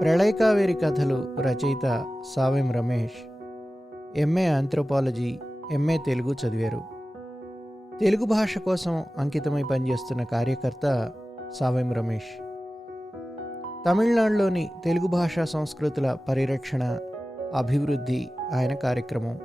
ప్రళయకావేరి కథలు రచయిత Savem Ramesh. MA anthropology MA Telugu చదివారు. తెలుగు భాష కోసం అంకితమై పనిచేస్తున్న కార్యకర్త సావెం రమేష్. తమిళనాడులోని తెలుగు భాషా సంస్కృతుల పరిరక్షణ అభివృద్ధి ఆయన కార్యక్రమం.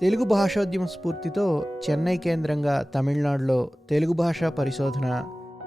తెలుగు భాషోద్యమ స్ఫూర్తితో చెన్నై కేంద్రంగా తమిళనాడులో తెలుగు భాషా పరిశోధన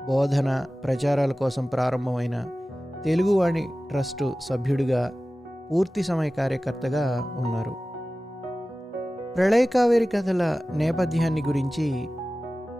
బోధన ప్రచారాల కోసం ప్రారంభమైన తెలుగువాణి ట్రస్టు సభ్యుడిగా పూర్తి సమయ కార్యకర్తగా ఉన్నారు. ప్రళయకావేరి కథల నేపథ్యాన్ని గురించి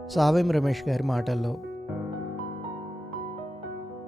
సావెం రమేష్ గారి మాటల్లో.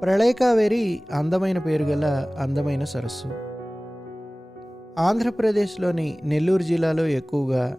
ప్రళయకావేరి అందమైన పేరు గల అందమైన సరస్సు. ఆంధ్రప్రదేశ్లోని నెల్లూరు జిల్లాలో ఎక్కువగా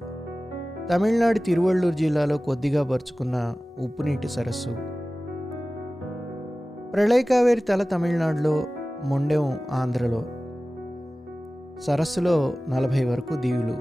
తమిళనాడు తిరువళ్ళూరు జిల్లాలో కొద్దిగా పరుచుకున్న ఉప్పునీటి సరస్సు. ప్రళయకావేరి తల తమిళనాడులో మొండెం ఆంధ్రలో. సరస్సులో నలభై వరకు దీవులు.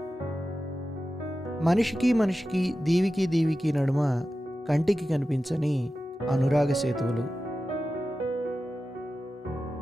మనిషికి మనిషికి దీవికి దీవికి నడుమ కంటికి కనిపించని అనురాగ సేతువులు.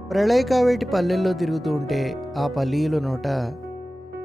ప్రళయకావేటి పల్లెల్లో తిరుగుతూ ఉంటే ఆ పల్లీల నోట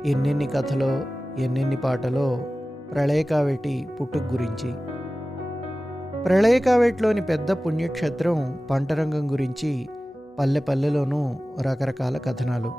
ఎన్నెన్ని కథలో ఎన్నెన్ని పాటలో ప్రళయకావేటి పుట్టుకు గురించి ప్రళయకావేట్లోని పెద్ద పుణ్యక్షేత్రం పంటరంగం గురించి పల్లె పల్లెలోనూ రకరకాల కథనాలు.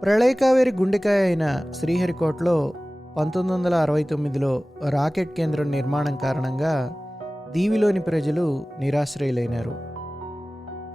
ప్రళయకావేరి గుండెకాయ అయిన శ్రీహరికోటలో పంతొమ్మిది వందల అరవై తొమ్మిదిలో రాకెట్ కేంద్రం నిర్మాణం కారణంగా దీవిలోని ప్రజలు నిరాశ్రయులైనారు.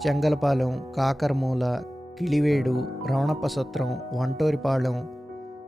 చెంగలపాలెం కాకరమూల కిళివేడు రవణపసత్రం వంటోరిపాళెం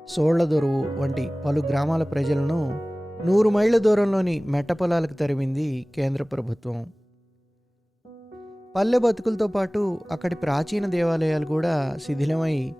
సోళ్ళదొరువు వంటి పలు గ్రామాల ప్రజలను నూరు మైళ్ళ దూరంలోని మెట్ట పొలాలకు తరిమింది కేంద్ర ప్రభుత్వం. పల్లె బతుకులతో పాటు అక్కడి ప్రాచీన దేవాలయాలు కూడా శిథిలమై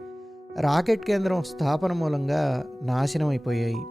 రాకెట్ కేంద్రం స్థాపన మూలంగా నాశనమైపోయాయి.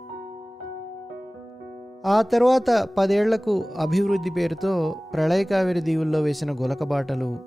ఆ తర్వాత పదేళ్ళకు అభివృద్ధి పేరుతో ప్రళయకావేరి దీవుల్లో వేసిన గులకబాటలు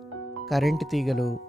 కరెంటు తీగలు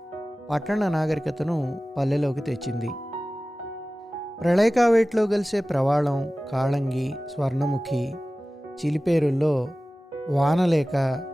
పట్టణ నాగరికతను పల్లెలోకి తెచ్చింది. ప్రళయకావేట్లో కలిసే ప్రవాళం కాళంగి స్వర్ణముఖి చిలిపేరుల్లో వానలేక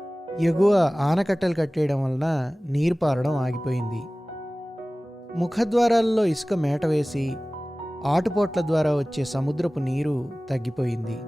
ఎగువ ఆనకట్టలు కట్టేయడం వలన నీరు పారడం ఆగిపోయింది. ముఖద్వారాల్లో ఇసుక మేట వేసి ఆటుపోట్ల ద్వారా వచ్చే సముద్రపు నీరు తగ్గిపోయింది.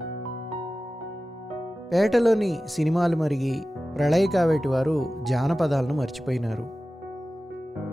పేటలోని సినిమాలు మరిగి ప్రళయకావేటి వారు జానపదాలను మర్చిపోయినారు.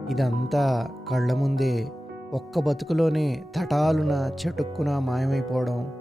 ఇదంతా కళ్ళ ముందే ఒక్క బతుకులోనే తటాలున చటుక్కున మాయమైపోవడం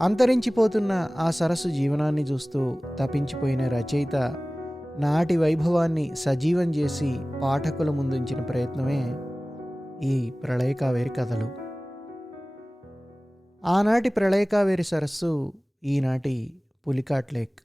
అంతరించిపోతున్న ఆ సరస్సు జీవనాన్ని చూస్తూ తపించిపోయిన రచయిత నాటి వైభవాన్ని సజీవం చేసి పాఠకుల ముందుంచిన ప్రయత్నమే ఈ ప్రళయకావేరి కథలు. ఆనాటి ప్రళయకావేరి సరస్సు ఈనాటి పులికాట్ లేక్.